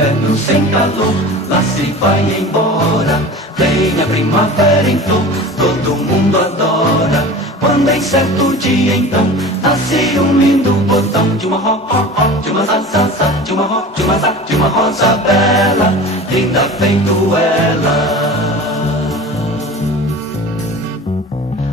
inverno sem calor, lá se vai embora. Vem a primavera em flor, todo mundo adora. Quando em certo dia então nasce um lindo botão de uma ro, ro, ro, de uma sa, de uma ro, de uma sa, de uma rosa bela, linda feito ela.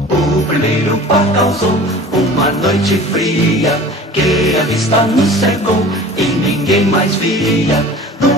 O primeiro par causou uma noite fria que a vista nos cegou e ninguém mais via.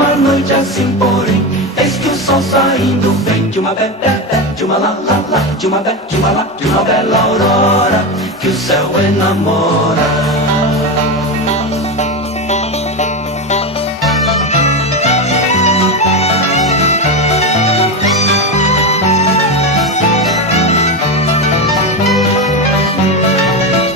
Numa noite assim, porém, eis que o sol saindo vem de uma bé, de uma lá, lá, lá, de uma bé, de uma lá, de uma bela aurora que o céu enamora.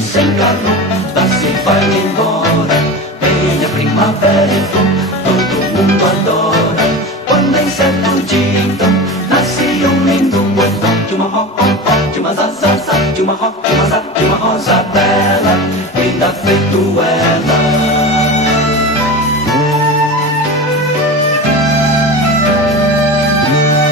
Sem calor, lá se vai embora. Vem a primavera então, todo mundo adora. Quando em certo dia então, nasce um lindo botão de uma ro, ro, ro, de uma za, za, za, de uma ro, de uma de uma rosa bela, linda feito ela.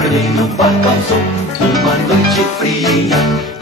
primeiro par causou uma noite fria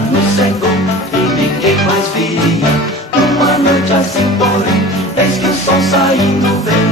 no cego e ninguém mais via. Numa noite assim, porém, eis que o sol saindo vem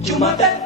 de uma bela.